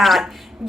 การ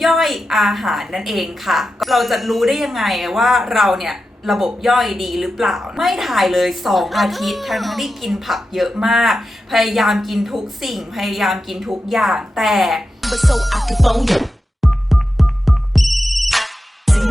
ย่อยอาหารนั่นเองค่ะ เราจะรู้ได้ยังไงว่าเราเนี่ยระบบย่อยดีหรือเปล่า ไม่ถ่ายเลย 2 อาทิตย์ทั้งทั้งที่กินผักเยอะมาก พยายามกินทุกสิ่ง พยายามกินทุกอย่างแต่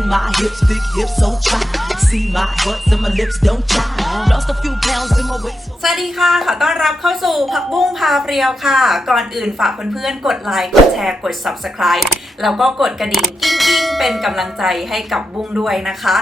my hips, big hips, so try. See my butts and my lips, don't try. Lost a few pounds in my waist. สวัสดีค่ะ ขอต้อนรับเข้าสู่ผักบุ้งพาเปรียวค่ะ ก่อนอื่นฝากเพื่อนๆ กดไลค์ กดแชร์ กด Subscribe แล้วก็กดกระดิ่งกิ้ง ๆเป็นกำลังใจให้กับบุ้งด้วยนะคะ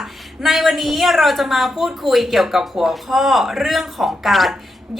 ในวันนี้เราจะมาพูดคุยเกี่ยวกับหัวข้อเรื่องของการ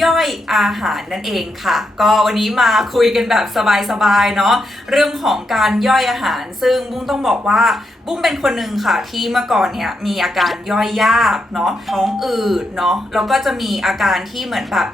ย่อยอาหารนั่นเองค่ะ ก็วันนี้มาคุยกันแบบสบายๆเนาะเรื่องของการย่อยอาหาร ซึ่งบุ้งต้องบอกว่าบุ้งเป็นคนหนึ่งค่ะ ที่เมื่อก่อนเนี่ยมีอาการย่อยยากเนาะท้องอืดเนาะแล้วก็จะมีอาการที่เหมือนแบบ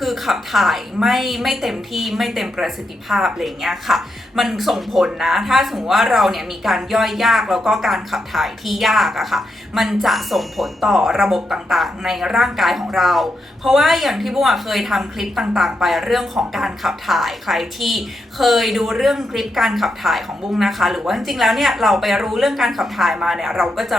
คือขับถ่ายไม่ไม่เต็มที่ไม่เต็มประสิทธิภาพอะไรอย่างเงี้ยค่ะ มันส่งผลนะ ถ้าสมมติว่าเราเนี่ยมีการย่อยยากแล้วก็การขับถ่ายที่ยากอะค่ะ มันจะส่งผลต่อระบบต่างๆ ในร่างกายของเรา เพราะว่าอย่างที่บุ้งเคยทำคลิปต่างๆ ไปเรื่องของการขับถ่ายใครที่เคยดูเรื่องคลิปการขับถ่ายของบุ้งนะคะ หรือว่าจริงๆแล้วเนี่ยเราไปรู้เรื่องการขับถ่ายมาเนี่ยเราก็จะ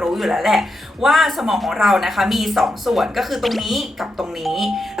รู้อยู่แล้วแหละ ว่าสมองของเรานะคะมี 2ส่วนก็คือตรงนี้กับตรงนี้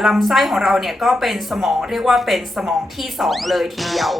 ลำไส้ของเราเนี่ยก็เป็นสมองเรียกว่าเป็นสมองที่ 2 เลยทีเดียว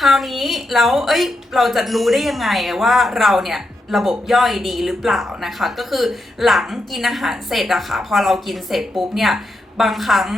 คราวนี้แล้วเอ้ยเราจะรู้ได้ยังไงว่าเราเนี่ยระบบย่อยดีหรือเปล่านะคะ ก็คือหลังกินอาหารเสร็จอะค่ะพอเรากินเสร็จปุ๊บเนี่ยบางครั้ง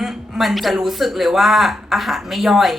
มันจะรู้สึกเลยว่าอาหารไม่ย่อย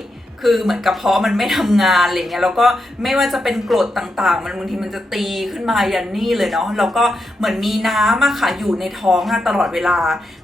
คือเหมือนกระเพาะมันไม่ทำงานอะไรเงี้ยแล้วก็ไม่ว่าจะเป็นกรดต่างๆ มันบางทีมันจะตีขึ้นมายันนี่เลยเนาะแล้วก็เหมือนมีน้ำอะค่ะอยู่ในท้องอะตลอดเวลา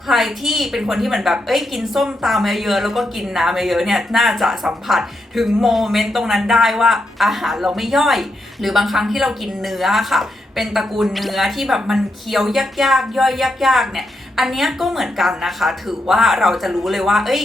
ใครที่เป็นคนที่เหมือนแบบเอ้ยกินส้มตามเยอะแล้วก็กินน้ำเยอะเนี่ยน่าจะสัมผัสถึงโมเมนต์ตรงนั้นได้ว่าอาหารเราไม่ย่อย หรือบางครั้งที่เรากินเนื้อค่ะ เป็นตระกูลเนื้อที่แบบมันเคี้ยวยากๆ ย่อยยากๆเนี่ย อันนี้ก็เหมือนกันนะคะ ถือว่าเราจะรู้เลยว่า เอ้ย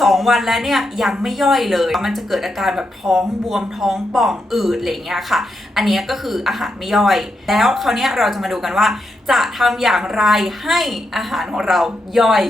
สองวันแล้วเนี่ยยังไม่ย่อยเลย มันจะเกิดอาการแบบท้องบวมท้องป่องอืดอะไรเงี้ยค่ะ อันนี้ก็คืออาหารไม่ย่อย แล้วคราวนี้เราจะมาดูกันว่า จะทำอย่างไรให้อาหารของเราย่อย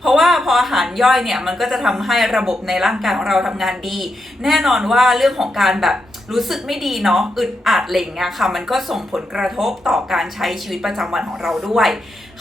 เพราะว่าพออาหารย่อยเนี่ยมันก็จะทำให้ระบบในร่างกายของเราทำงานดี แน่นอนว่าเรื่องของการแบบ รู้สึกไม่ดีเนาะอึดอัดอะไรอย่างเงี้ยค่ะ มันก็ส่งผลกระทบต่อการใช้ชีวิตประจำวันของเราด้วย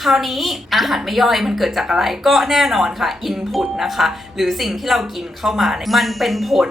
คราวนี้อาหารไม่ย่อยมันเกิดจากอะไรก็แน่นอนค่ะอินพุตนะคะ หรือสิ่งที่เรากินเข้ามาเนี่ยมันเป็นผล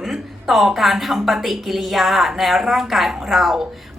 ต่อการทำปฏิกิริยาในร่างกายของเรา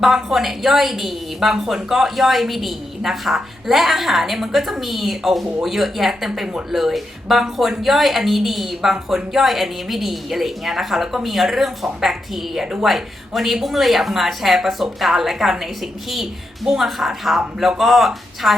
บางคนเนี่ยย่อยดี บางคนก็ย่อยไม่ดีนะคะ และอาหารเนี่ยมันก็จะมีโอ้โหเยอะแยะเต็มไปหมดเลย บางคนย่อยอันนี้ดี บางคนย่อยอันนี้ไม่ดีอะไรเงี้ยนะคะ แล้วก็มีเรื่องของแบคทีเรียด้วย วันนี้บุ้งเลยอยากมาแชร์ประสบการณ์และกันในสิ่งที่บุ้งอาขาทำแล้วก็ใช้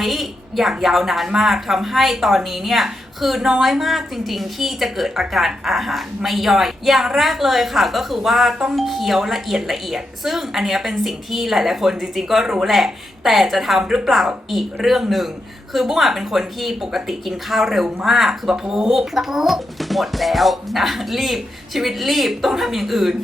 อย่างยาวนานมากทำให้ตอนนี้เนี่ยคือน้อยมากจริงๆ ที่จะเกิดอาการอาหารไม่ย่อย อย่างแรกเลยค่ะก็คือว่าต้องเคี้ยวละเอียดละเอียด ซึ่งอันนี้เป็นสิ่งที่หลายๆคนจริงๆ ก็รู้แหละ แต่จะทำหรือเปล่าอีกเรื่องหนึ่งคือบุ้งอะเป็นคนที่ปกติกินข้าวเร็วมากคือแบบปุ๊บคือแบบปุ๊บหมดแล้วนะรีบชีวิตรีบต้องทำอย่างอื่น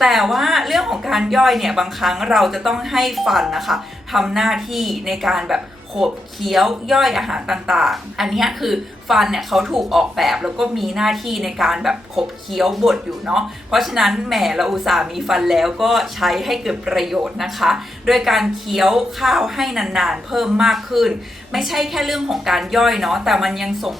แต่ว่าเรื่องของการย่อยเนี่ยบางครั้งเราจะต้องให้ฟันนะคะทำหน้าที่ในการแบบ ขบเคี้ยวย่อยอาหารต่างๆ อันนี้คือฟันเนี่ยเขาถูกออกแบบแล้วก็มีหน้าที่ในการแบบขบเคี้ยวบดอยู่เนาะ เพราะฉะนั้นแหมเราอุตส่าห์มีฟันแล้วก็ใช้ให้เกิดประโยชน์นะคะ โดยการเคี้ยวข้าวให้นานๆ เพิ่มมากขึ้น ไม่ใช่แค่เรื่องของการย่อยเนาะ แต่มันยังส่ง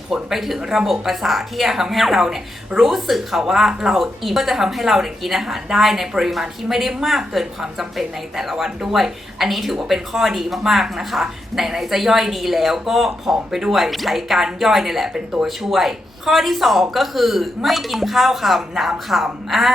ผลไปถึงระบบประสาทที่จะทำให้เราเนี่ยรู้สึกค่ะว่าเราอิ่มก็จะทำให้เราเนี่ยกินอาหารได้ในปริมาณที่ไม่ได้มากเกินความจำเป็นในแต่ละวันด้วย อันนี้ถือว่าเป็นข้อดีมากๆนะคะในไหนๆจะย่อยดีแล้วก็ผอมไปด้วยใช้การย่อยนี่แหละเป็นตัวช่วย ข้อที่2ก็คือไม่กินข้าวคำน้ำคำอ่า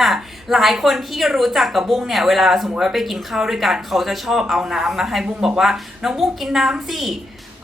หลายคนที่รู้จักกับบุ้งเนี่ยเวลาสมมติว่าไปกินข้าวด้วยกันเขาจะชอบเอาน้ำมาให้บุ้งบอกว่าน้องบุ้งกินน้ำสิ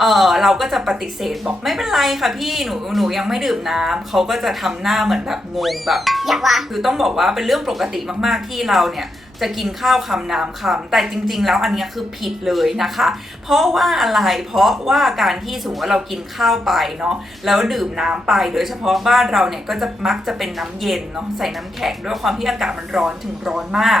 เออเราก็จะปฏิเสธบอกไม่เป็นไรค่ะพี่หนูหนูยังไม่ดื่มน้ำเขาก็จะทำหน้าเหมือนแบบงงแบบอยากว่าคือต้องบอกว่าเป็นเรื่องปกติมากๆที่เราเนี่ย จะกินข้าวคำน้ำคำแต่จริง ๆ แล้วอันนี้คือผิดเลยนะคะ เพราะว่าอะไรเพราะว่าการที่สมมติว่าเรากินข้าวไปเนาะแล้วดื่มน้ำไป โดยเฉพาะบ้านเราเนี่ยก็จะมักจะเป็นน้ำเย็นเนาะใส่น้ำแข็งด้วยความที่อากาศมันร้อนถึงร้อนมา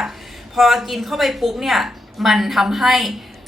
ก พอกินเข้าไปปุ๊บเนี่ยมันทำให้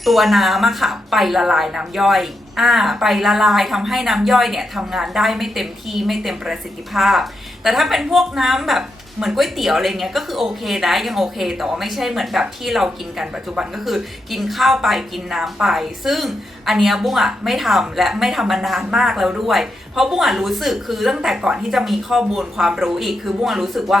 ตัวน้ำอะค่ะไปละลายน้ำย่อยอ่าไปละลายทำให้น้ำย่อยเนี่ยทำงานได้ไม่เต็มที่ไม่เต็มประสิทธิภาพ แต่ถ้าเป็นพวกน้ำแบบ เหมือนก๋วยเตี๋ยวอะไรเงี้ยก็คือโอเคนะยังโอเค แต่ว่าไม่ใช่เหมือนแบบที่เรากินกันปัจจุบันก็คือ กินข้าวไปกินน้ำไป ซึ่งอันเนี้ยบุ้งอะไม่ทำและไม่ทำมานานมากแล้วด้วย เพราะบุ้งอะรู้สึกคือตั้งแต่ก่อนที่จะมีข้อมูลความรู้อีกคือบุ้งอะรู้สึกว่า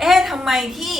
เอ๊ะทำไมที่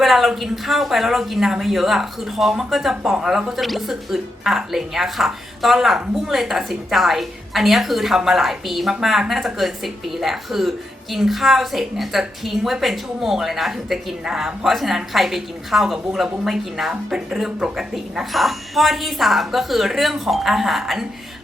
เวลาเรากินข้าวไปแล้วเรากินน้ำไม่เยอะอะคือท้องมันก็จะป่องแล้วเราก็จะรู้สึกอึดอัดอะไรเงี้ยค่ะ ตอนหลังบุ้งเลยตัดสินใจ อันนี้คือทำมาหลายปีมากๆ น่าจะเกิน 10 ปีแหละคือ กินข้าวเสร็จเนี่ยจะทิ้งไว้เป็นชั่วโมงเลยนะ ถึงจะกินน้ำเพราะฉะนั้นใครไปกินข้าวกับบุ้งแล้วบุ้งไม่กินน้ำเป็นเรื่องปกตินะคะ ข้อที่ 3 ก็คือเรื่องของอาหาร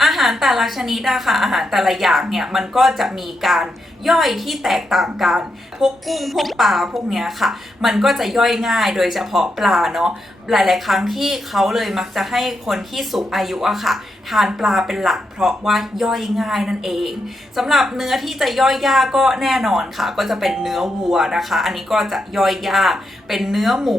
อาหารแต่ละชนิดอะคะอาหารแต่ละอย่างเนี่ยมันก็จะมีการย่อยที่แตกต่างกัน พวกกุ้งพวกปลาพวกเนี้ยค่ะ มันก็จะย่อยง่ายโดยเฉพาะปลาเนาะหลาย ๆ ครั้งที่เขาเลยมักจะให้คนที่สูงอายุอะค่ะ ทานปลาเป็นหลักเพราะว่าย่อยง่ายนั่นเองสำหรับเนื้อที่จะย่อยยากก็แน่นอนค่ะ ก็จะเป็นเนื้อวัวนะคะ อันนี้ก็จะย่อยยาก เป็นเนื้อหมู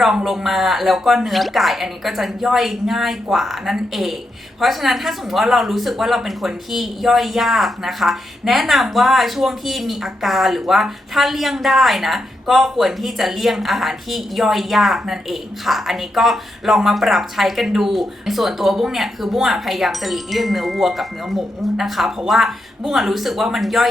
รองลงมา แล้วก็เนื้อไก่อันนี้ก็จะย่อยง่ายกว่านั่นเอง เพราะฉะนั้นถ้าสมมติว่าเรารู้สึกว่าเราเป็นคนที่ย่อยยากนะคะ แนะนำว่าช่วงที่มีอาการหรือว่าถ้าเลี่ยงได้นะก็ควรที่จะเลี่ยงอาหารที่ย่อยยากนั่นเองค่ะ อันนี้ก็ลองมาปรับใช้กันดู ในส่วนตัวบุ้งเนี่ยคือบุ้งพยายามจะหลีกเลี่ยงเนื้อวัวกับเนื้อหมูนะคะ เพราะว่าบุ้งรู้สึกว่ามันย่อย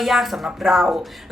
ยากสำหรับเรา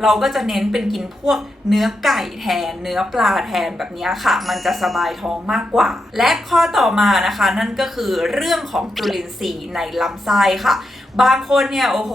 เราก็จะเน้นเป็นกินพวกเนื้อไก่แทน เนื้อปลาแทนแบบนี้ค่ะ มันจะสบายท้องมากกว่า และข้อต่อมานะคะ นั่นก็คือเรื่องของจุลินทรีย์ในลำไส้ค่ะบางคนเนี่ยโอ้โห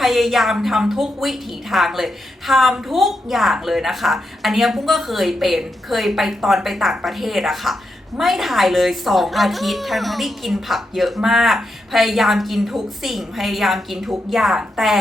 พยายามทำทุกวิถีทางเลยทำทุกอย่างเลยนะคะ อันนี้ยปุ้งก็เคยเป็นเคยไปตอนไปต่างประเทศอะค่ะ ไม่ถ่ายเลย 2 อาทิตย์ทั้งทั้งที่กินผักเยอะมาก พยายามกินทุกสิ่ง พยายามกินทุกอย่าง แต่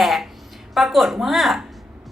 ปรากฏว่า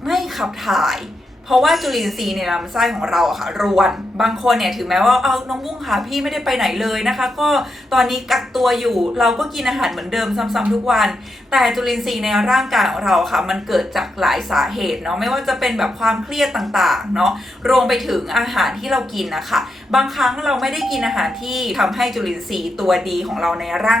ไม่ขับถ่าย เพราะว่าจุลินทรีย์ในลำไส้ของเราอะค่ะรวน บางคนเนี่ยถึงแม้ว่าเอาน้องบุ้งค่ะพี่ไม่ได้ไปไหนเลยนะคะ ก็ตอนนี้กักตัวอยู่เราก็กินอาหารเหมือนเดิมซ้ำๆทุกวัน แต่จุลินทรีย์ในร่างกายของเราค่ะ มันเกิดจากหลายสาเหตุเนาะไม่ว่าจะเป็นแบบความเครียดต่างๆเนาะรวมไปถึงอาหารที่เรากินนะคะ บางครั้งเราไม่ได้กินอาหารที่ทำให้จุลินทรีย์ตัวดีของเราในร่าง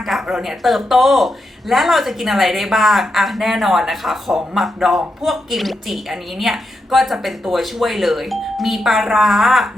กายเราเนี่ยเติบโต และเราจะกินอะไรได้บ้างอะแน่นอนนะคะ ของหมักดองพวกกิมจิอันนี้เนี่ยก็จะเป็นตัวช่วยเลย มีปลาร้า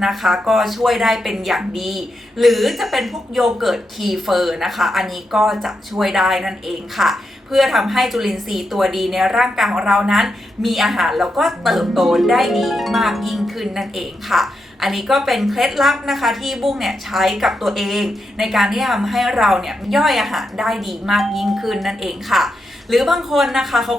นะคะก็ช่วยได้เป็นอย่างดี หรือจะเป็นพวกโยเกิร์ตคีเฟอร์นะคะ อันนี้ก็จะช่วยได้นั่นเองค่ะ เพื่อทำให้จุลินทรีย์ตัวดีในร่างกายของเรานั้น มีอาหารแล้วก็เติบโตได้ดีมากยิ่งขึ้นนั่นเองค่ะ อันนี้ก็เป็นเคล็ดลับนะคะที่บุ้งเนี่ยใช้กับตัวเอง ในการที่ทำให้เราเนี่ยย่อยอาหารได้ดีมากยิ่งขึ้นนั่นเองค่ะ หรือบางคนนะคะเขา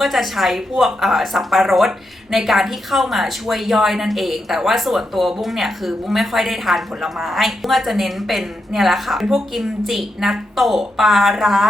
ก็จะใช้พวกสับปะรดในการที่เข้ามาช่วยย่อยนั่นเอง แต่ว่าส่วนตัวบุ้งเนี่ยคือบุ้งไม่ค่อยได้ทานผลไม้บุ้งก็จะเน้นเป็นเนี่ยแหละค่ะเป็นพวกกิมจินัตโตะปลาร้า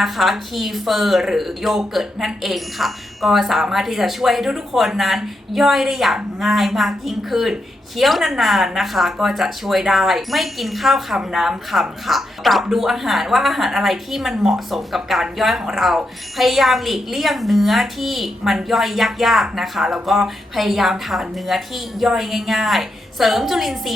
นะคะ คีเฟอร์ หรือโยเกิร์ตนั่นเองค่ะก็สามารถที่จะช่วยให้ทุกๆคนนั้นย่อยได้อย่างง่ายมากยิ่งขึ้น เคี้ยวนานๆนะคะ ก็จะช่วยได้ ไม่กินข้าวคำน้ำคำค่ะ ปรับดูอาหารว่าอาหารอะไรที่มันเหมาะสมกับการย่อยของเรา พยายามหลีกเลี่ยงเนื้อที่มันย่อยยากๆนะคะ แล้วก็พยายามทานเนื้อที่ย่อยง่าย ๆ เสริมจุลินทรี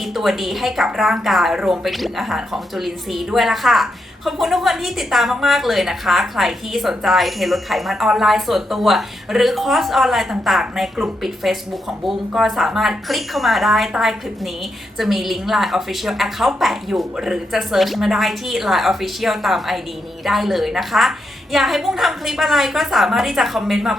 ย์ตัวดีให้กับร่างกายรวมไปถึงอาหารของจุลินทรีย์ด้วยละค่ะ ขอบคุณทุกคนที่ติดตามมากๆเลยนะคะ ใครที่สนใจเทรดลดไขมันออนไลน์ส่วนตัว หรือคอร์สออนไลน์ต่างๆ ในกลุ่มปิด Facebook ของบูมก็สามารถคลิกเข้ามาได้ใต้คลิปนี้ จะมีลิงก์ Line Official Account แปะอยู่ หรือจะเซิร์ชมาได้ที่ Line Official ตาม ID นี้ได้เลยนะคะ อยากให้บุ้งทำคลิปอะไรก็สามารถที่จะคอมเมนต์มา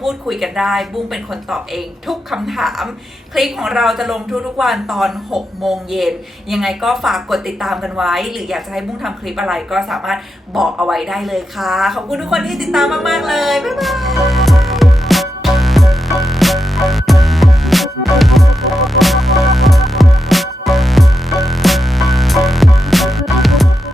พูดคุยกันได้ บุ้งเป็นคนตอบเองทุกคำถาม คลิปของเราจะลงทุกๆวันตอน 6 โมงเย็นยังไงก็ฝากกดติดตามกันไว้ หรืออยากจะให้บุ้งทำคลิปอะไรก็สามารถารถบอกเอาไว้ได้เลยค่ะ ขอบคุณทุกคนที่ติดตามมาก ๆ เลย บ๊ายบาย